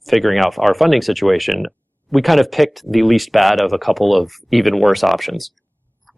figuring out our funding situation. We kind of picked the least bad of a couple of even worse options.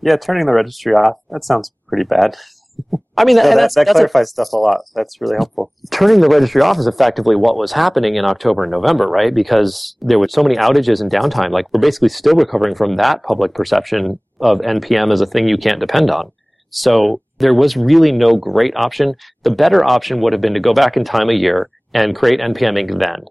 Yeah, turning the registry off, that sounds pretty bad. I mean, that, that, that's, that clarifies a, stuff a lot. That's really helpful. Turning the registry off is effectively what was happening in October and November, right? Because there were so many outages and downtime. Like we're basically still recovering from that public perception of NPM as a thing you can't depend on. So there was really no great option. The better option would have been to go back in time a year and create NPM Inc. then.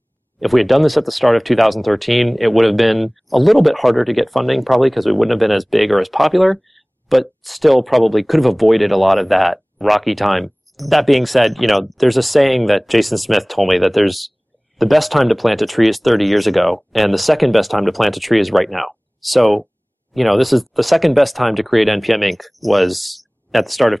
If we had done this at the start of 2013, it would have been a little bit harder to get funding probably because we wouldn't have been as big or as popular but still probably could have avoided a lot of that rocky time. That being said, you know, there's a saying that Jason Smith told me that there's the best time to plant a tree is 30 years ago, and the second best time to plant a tree is right now. So, you know, this is the second best time to create NPM Inc. was at the start of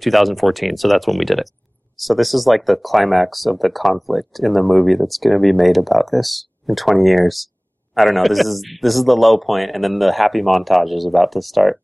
2014. So that's when we did it. So this is like the climax of the conflict in the movie that's going to be made about this in 20 years. I don't know. This is this is the low point, and then the happy montage is about to start.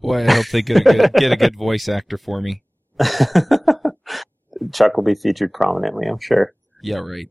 Boy, I hope they get a good, get a good voice actor for me. Chuck will be featured prominently, I'm sure. Yeah, right.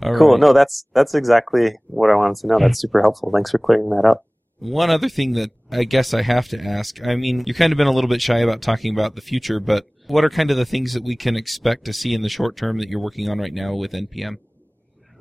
cool. Right. No, that's that's exactly what I wanted to know. That's super helpful. Thanks for clearing that up. One other thing that I guess I have to ask. I mean, you've kind of been a little bit shy about talking about the future, but what are kind of the things that we can expect to see in the short term that you're working on right now with NPM?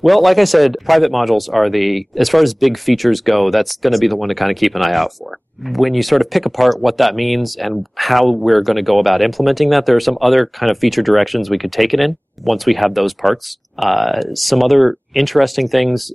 Well, like I said, private modules are the, as far as big features go, that's going to be the one to kind of keep an eye out for. When you sort of pick apart what that means and how we're going to go about implementing that, there are some other kind of feature directions we could take it in once we have those parts. Uh, some other interesting things,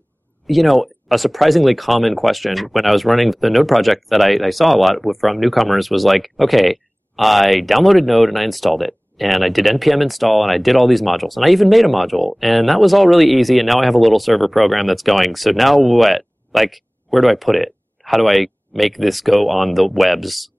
you know, a surprisingly common question when I was running the Node project that I, I saw a lot from newcomers was like, okay, I downloaded Node and I installed it and I did npm install and I did all these modules and I even made a module and that was all really easy and now I have a little server program that's going. So now what? Like, where do I put it? How do I make this go on the webs?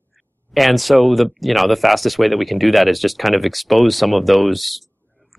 And so the, you know, the fastest way that we can do that is just kind of expose some of those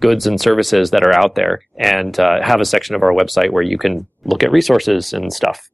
goods and services that are out there and uh, have a section of our website where you can look at resources and stuff.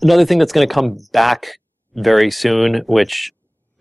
Another thing that's going to come back very soon, which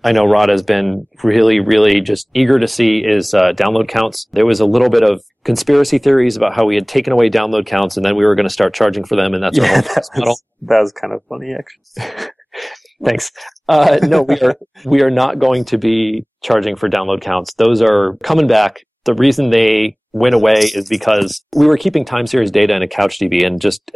I know Rod has been really, really just eager to see is uh, download counts. There was a little bit of conspiracy theories about how we had taken away download counts and then we were going to start charging for them, and that's yeah, that was, that was kind of funny, actually. Thanks. Uh, no, we are we are not going to be charging for download counts. Those are coming back. The reason they went away is because we were keeping time series data in a CouchDB, and just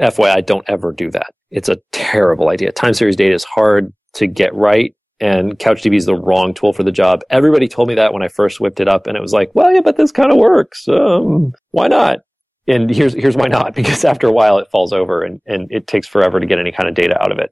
FYI, don't ever do that. It's a terrible idea. Time series data is hard to get right and CouchDB is the wrong tool for the job. Everybody told me that when I first whipped it up, and it was like, well, yeah, but this kind of works. Um, why not? And here's here's why not. Because after a while, it falls over, and and it takes forever to get any kind of data out of it.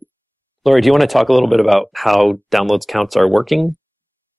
Laurie, do you want to talk a little bit about how downloads counts are working?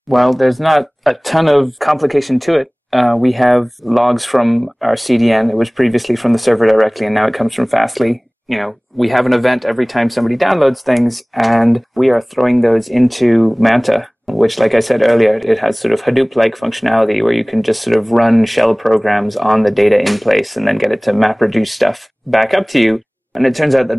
Well, there's not a ton of complication to it. Uh, we have logs from our CDN. It was previously from the server directly, and now it comes from Fastly you know, we have an event every time somebody downloads things and we are throwing those into Manta, which, like I said earlier, it has sort of Hadoop-like functionality where you can just sort of run shell programs on the data in place and then get it to MapReduce stuff back up to you. And it turns out that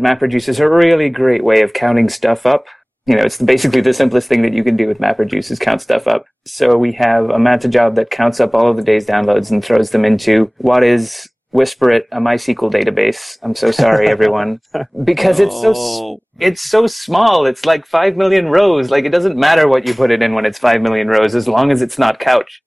MapReduce is a really great way of counting stuff up. You know, it's basically the simplest thing that you can do with MapReduce is count stuff up. So we have a Manta job that counts up all of the day's downloads and throws them into what is whisper it a MySQL database. I'm so sorry, everyone, because it's so oh. it's so small. It's like five million rows. Like it doesn't matter what you put it in when it's five million rows, as long as it's not couch.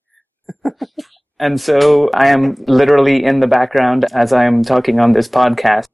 and so I am literally in the background as I am talking on this podcast,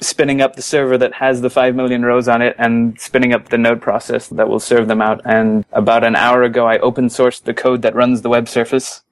spinning up the server that has the five million rows on it and spinning up the node process that will serve them out. And about an hour ago, I open sourced the code that runs the web surface.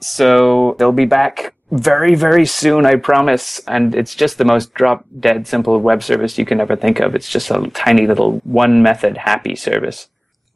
So they'll be back very, very soon, I promise. And it's just the most drop dead simple web service you can ever think of. It's just a tiny little one method happy service.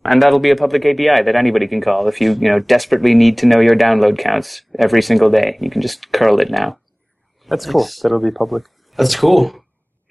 And that'll be a public API that anybody can call if you, you know, desperately need to know your download counts every single day. You can just curl it now. That's cool. That'll be public. That's cool.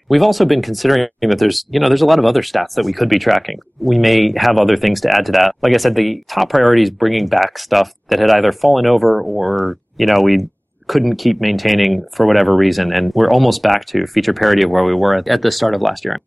We've also been considering that there's, you know, there's a lot of other stats that we could be tracking. We may have other things to add to that. Like I said, the top priority is bringing back stuff that had either fallen over or, you know, we couldn't keep maintaining for whatever reason. And we're almost back to feature parity of where we were at, the start of last year.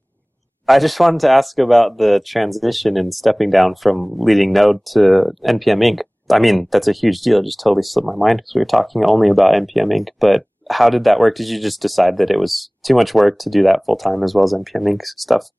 I just wanted to ask about the transition and stepping down from leading node to NPM Inc. I mean, that's a huge deal. It just totally slipped my mind because we were talking only about NPM Inc. But how did that work? Did you just decide that it was too much work to do that full time as well as NPM Inc. stuff?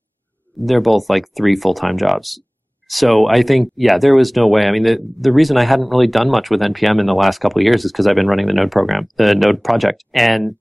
They're both like three full time jobs. So I think, yeah, there was no way. I mean, the, the reason I hadn't really done much with NPM in the last couple of years is because I've been running the Node program, the Node project. And,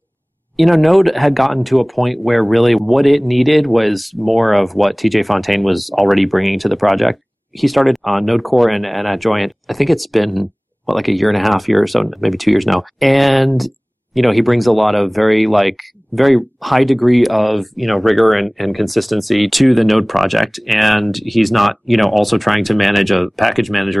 you know, Node had gotten to a point where really what it needed was more of what TJ Fontaine was already bringing to the project. He started on Node Core and, and at Joyent. I think it's been, what, like a year and a half, year or so, maybe two years now. And you know, he brings a lot of very like, very high degree of, you know, rigor and, and consistency to the node project. And he's not, you know, also trying to manage a package manager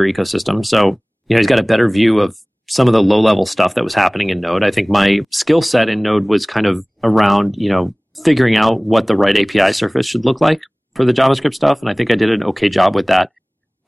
ecosystem. So, you know, he's got a better view of some of the low level stuff that was happening in Node. I think my skill set in Node was kind of around, you know, figuring out what the right API surface should look like for the JavaScript stuff. And I think I did an okay job with that.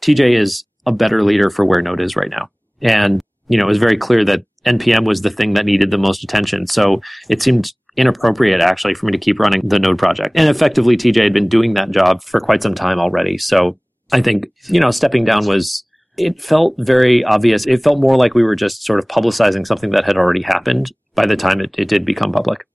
TJ is a better leader for where Node is right now And, you know, it was very clear that NPM was the thing that needed the most attention. So it seemed inappropriate actually for me to keep running the node project. And effectively, TJ had been doing that job for quite some time already. So I think, you know, stepping down was, it felt very obvious. It felt more like we were just sort of publicizing something that had already happened by the time it, it did become public.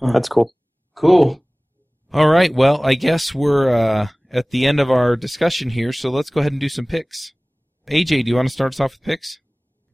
That's cool. Cool. All right. Well, I guess we're uh, at the end of our discussion here, so let's go ahead and do some picks. AJ, do you want to start us off with picks?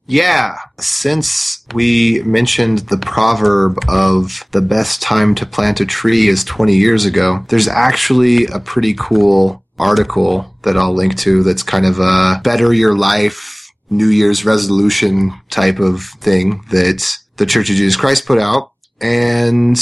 Yeah, since we mentioned the proverb of the best time to plant a tree is 20 years ago, there's actually a pretty cool article that I'll link to that's kind of a better your life New Year's resolution type of thing that the Church of Jesus Christ put out. And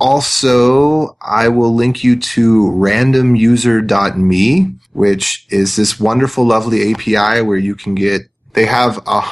also, I will link you to randomuser.me, which is this wonderful, lovely API where you can get, they have a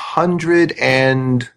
and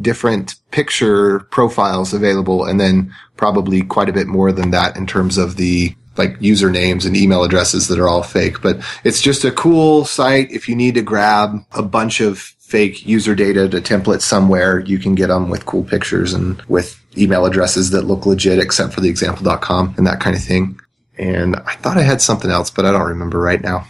different picture profiles available and then probably quite a bit more than that in terms of the like usernames and email addresses that are all fake. But it's just a cool site. If you need to grab a bunch of fake user data to template somewhere, you can get them with cool pictures and with email addresses that look legit except for the example.com and that kind of thing. And I thought I had something else, but I don't remember right now.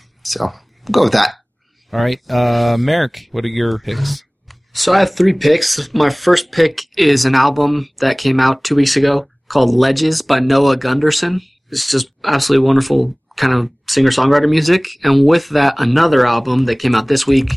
So we'll go with that. All right. Uh, Merrick, what are your picks? So I have three picks. My first pick is an album that came out two weeks ago called Ledges by Noah Gundersen. It's just absolutely wonderful kind of singer songwriter music. And with that, another album that came out this week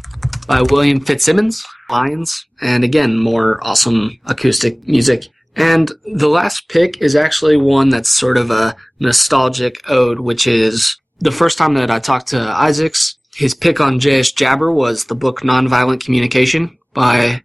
by William Fitzsimmons, Lions. And again, more awesome acoustic music. And the last pick is actually one that's sort of a nostalgic ode, which is the first time that I talked to Isaacs. His pick on J.S. Jabber was the book Nonviolent Communication by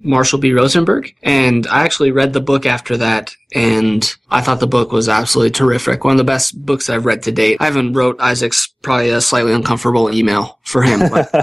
Marshall B. Rosenberg. And I actually read the book after that, and I thought the book was absolutely terrific. One of the best books I've read to date. I haven't wrote Isaac's probably a slightly uncomfortable email for him, but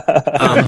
um,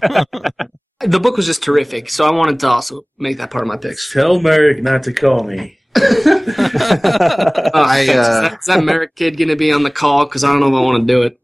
the book was just terrific. So I wanted to also make that part of my picks. Tell Merrick not to call me. Uh, I, is, uh, that, is that Merrick kid going to be on the call? Because I don't know if I want to do it.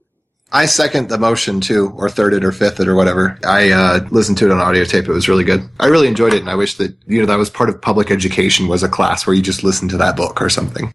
I second the motion too, or third it, or fifth it, or whatever. I uh, listened to it on audio tape. It was really good. I really enjoyed it, and I wish that you know that was part of public education was a class where you just listened to that book or something.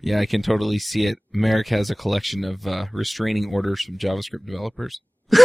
Yeah, I can totally see it. Merrick has a collection of uh, restraining orders from JavaScript developers.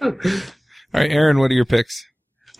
All right, Aaron, what are your picks?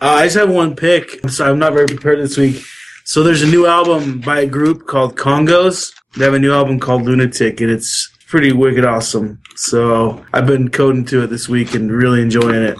Uh, I just have one pick, so I'm not very prepared this week. So there's a new album by a group called Kongos. They have a new album called Lunatic, and it's pretty wicked awesome. So I've been coding to it this week and really enjoying it.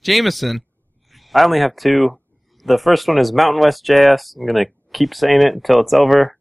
Jamison. I only have two. The first one is Mountain West JS. I'm gonna keep saying it until it's over,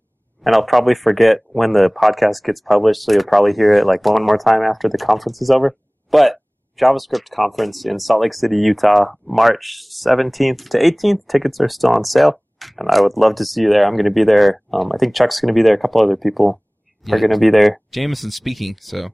and I'll probably forget when the podcast gets published. So you'll probably hear it like one more time after the conference is over. But JavaScript conference in Salt Lake City, Utah, March 17th to 18th. Tickets are still on sale, and I would love to see you there. I'm going to be there. Um, I think Chuck's going to be there. A couple other people Yeah. are going to be there. Jamison speaking, so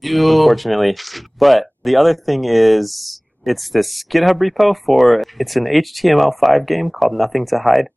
You unfortunately. But the other thing is, it's this GitHub repo for, it's an HTML5 game called Nothing to Hide.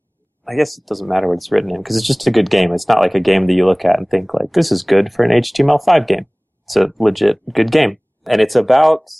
I guess it doesn't matter what it's written in because it's just a good game. It's not like a game that you look at and think like, this is good for an HTML5 game. It's a legit good game. And it's about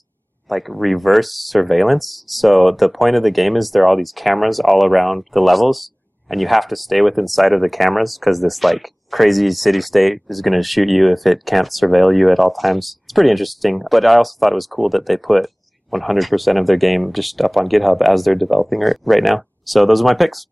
like reverse surveillance. So the point of the game is there are all these cameras all around the levels and you have to stay within sight of the cameras because this like crazy city state is going to shoot you if it can't surveil you at all times. It's pretty interesting. But I also thought it was cool that they put 100% of their game just up on GitHub as they're developing it right now. So those are my picks.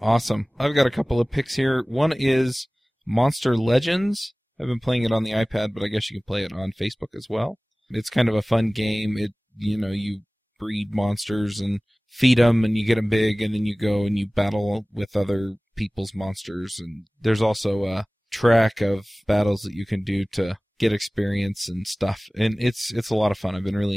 awesome. I've got a couple of picks here. One is Monster Legends. I've been playing it on the iPad, but I guess you can play it on Facebook as well. It's kind of a fun game. It, you know, you breed monsters and feed them and you get them big and then you go and you battle with other people's monsters. And there's also a track of battles that you can do to get experience and stuff. And it's, it's a lot of fun. I've been really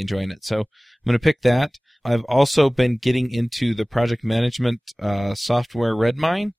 enjoying it. So I'm to pick that. I've also been getting into the project management, uh, software Redmine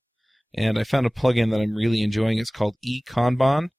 and I found a plugin that I'm really enjoying. It's called eKanban.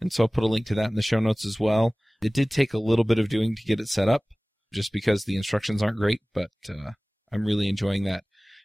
And so I'll put a link to that in the show notes as well. It did take a little bit of doing to get it set up just because the instructions aren't great, but uh, I'm really enjoying that.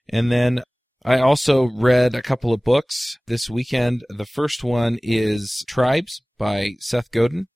And then I also read a couple of books this weekend. The first one is Tribes by Seth Godin,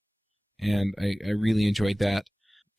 and I, I really enjoyed that.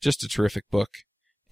just a terrific book.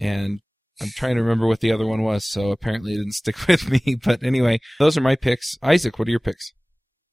And I'm trying to remember what the other one was, so apparently it didn't stick with me. But anyway, those are my picks. Isaac, what are your picks?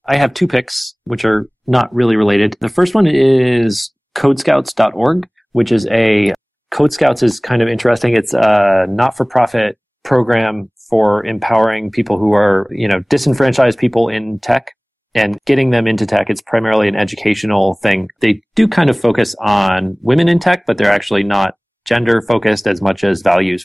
I have two picks, which are not really related. The first one is codescouts.org, which is a Code Scouts is kind of interesting. It's a not for profit program for empowering people who are, you know, disenfranchised people in tech and getting them into tech. It's primarily an educational thing. They do kind of focus on women in tech, but they're actually not gender focused as much as values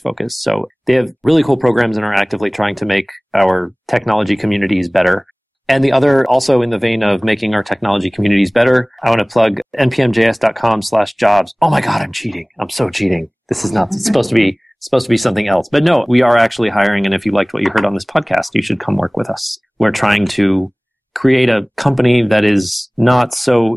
focused. So they have really cool programs and are actively trying to make our technology communities better. And the other, also in the vein of making our technology communities better, I want to plug npmjs.com slash jobs. Oh my God, I'm cheating. I'm so cheating. This is not supposed to be, supposed to be something else. But no, we are actually hiring. And if you liked what you heard on this podcast, you should come work with us. We're trying to create a company that is not so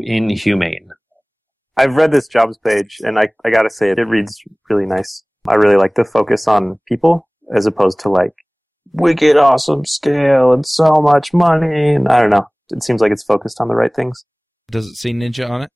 inhumane. I've read this jobs page and I, I gotta say it, it reads really nice. I really like the focus on people as opposed to like wicked awesome scale and so much money. And I don't know. It seems like it's focused on the right things. Does it say ninja on it?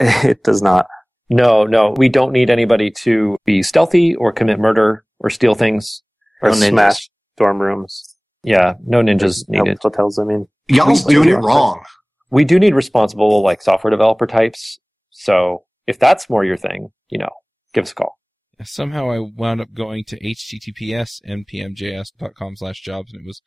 it does not. No, no, we don't need anybody to be stealthy or commit murder or steal things Or No smash dorm rooms. Yeah, no ninjas No, needed. hotels, I mean. Y'all's We- doing we- it wrong. We do need responsible like software developer types. So if that's more your thing, you know, give us a call. Somehow I wound up going to https npmjs.com slash jobs and it was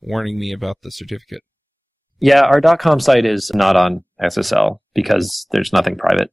warning me about the certificate. Yeah, our .com site is not on SSL because there's nothing private.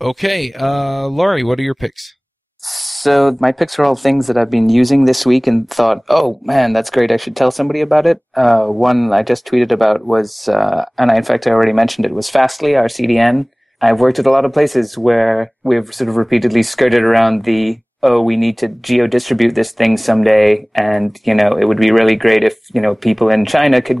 Okay, uh, Laurie, what are your picks? So my picks are all things that I've been using this week and thought, oh man, that's great. I should tell somebody about it. Uh, one I just tweeted about was, uh, and I, in fact, I already mentioned it was Fastly, our CDN. I've worked at a lot of places where we've sort of repeatedly skirted around the, oh, we need to geo distribute this thing someday. And, you know, it would be really great if, you know, people in China could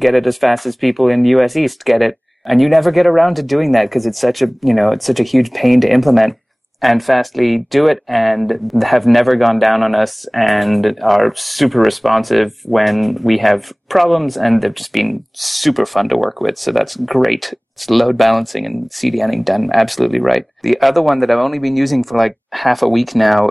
get it as fast as people in US East get it. And you never get around to doing that because it's such a, you know, it's such a huge pain to implement and Fastly do it and have never gone down on us and are super responsive when we have problems and they've just been super fun to work with. So that's great. It's load balancing and CDNing done absolutely right. The other one that I've only been using for like half a week now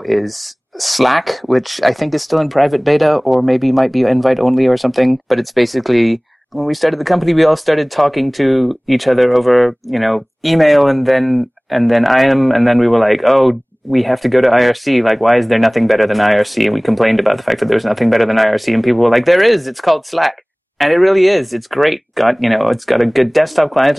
is Slack, which I think is still in private beta or maybe might be invite only or something, but it's basically when we started the company, we all started talking to each other over, you know, email and then, and then IM. And then we were like, oh, we have to go to IRC. Like, why is there nothing better than IRC? And we complained about the fact that there was nothing better than IRC. And people were like, there is. It's called Slack. And it really is. It's great. Got, you know, it's got a good desktop client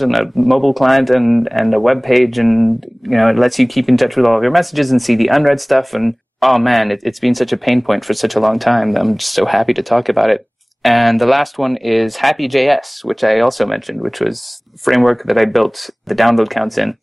and a mobile client and, and a web page. And, you know, it lets you keep in touch with all of your messages and see the unread stuff. And, oh man, it, it's been such a pain point for such a long time. I'm just so happy to talk about it. And the last one is Hapi.js, which I also mentioned, which was framework that I built the download counts in.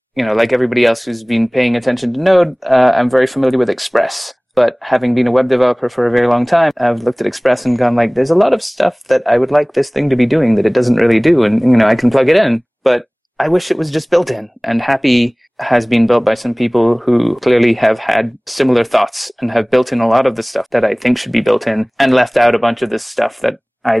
You know, like everybody else who's been paying attention to Node, uh, I'm very familiar with Express. But having been a web developer for a very long time, I've looked at Express and gone like, there's a lot of stuff that I would like this thing to be doing that it doesn't really do. And, you know, I can plug it in, but I wish it was just built in. And Hapi has been built by some people who clearly have had similar thoughts and have built in a lot of the stuff that I think should be built in and left out a bunch of this stuff that I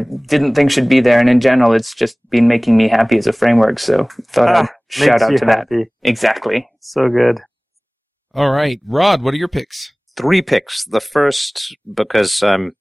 didn't think should be there. And in general, it's just been making me happy as a framework. So thought Ah, I'd shout out you to that. happy. Exactly. So good. All right, Rod, what are your picks? Three picks. The first, because I'm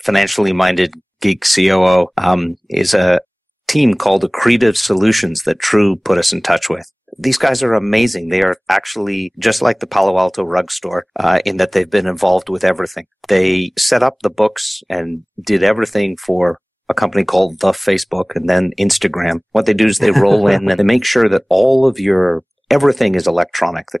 financially minded geek COO, um, is a team called Accretive Solutions that True put us in touch with. These guys are amazing. They are actually just like the Palo Alto rug store uh, in that they've been involved with everything. They set up the books and did everything for a company called The Facebook and then Instagram. What they do is they roll in and they make sure that all of your everything is electronic. The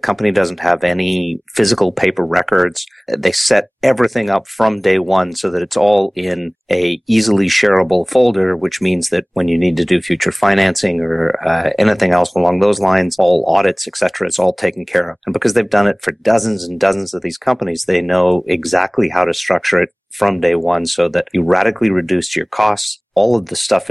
company doesn't have any physical paper records. They set everything up from day one so that it's all in a easily shareable folder, which means that when you need to do future financing or uh, anything else along those lines, all audits, etc., it's all taken care of. And because they've done it for dozens and dozens of these companies, they know exactly how to structure it from day one so that you radically reduce your costs. All of the stuff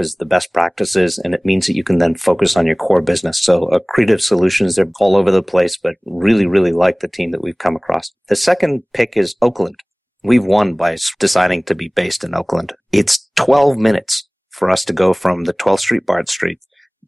is the best practices and it means that you can then focus on your core business. So uh, accretive solutions, they're all over the place, but really, really like the team that we've come across. The second pick is Oakland. We've won by deciding to be based in Oakland. It's 12 minutes for us to go from the 12th Street, BART Street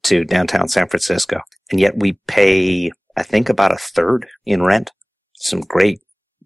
to downtown San Francisco. And yet we pay, I think about a third in rent some great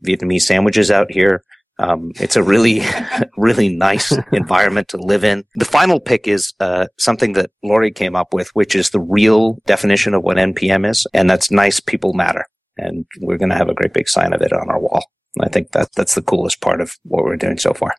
Vietnamese sandwiches out here. Um, it's a really, really nice environment to live in. The final pick is uh, something that Laurie came up with, which is the real definition of what NPM is, and that's nice people matter. And we're going to have a great big sign of it on our wall. I think that that's the coolest part of what we're doing so far.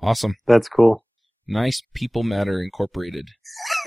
Awesome. That's cool. Nice People Matter Incorporated.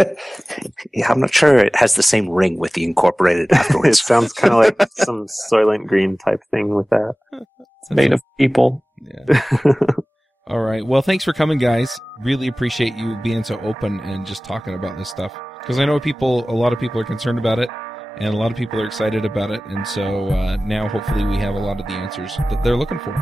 yeah, I'm not sure it has the same ring with the incorporated it sounds kind of like some Soylent Green type thing with that. It's made of people. Yeah. All right. Well, thanks for coming, guys. Really appreciate you being so open and just talking about this stuff. Because I know people, a lot of people are concerned about it, and a lot of people are excited about it. And so uh, now, hopefully, we have a lot of the answers that they're looking for.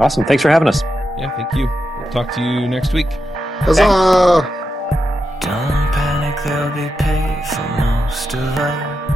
Awesome. Thanks for having us. Yeah. Thank you. We'll talk to you next week. Huzzah! Don't panic, there'll be pay for most of us.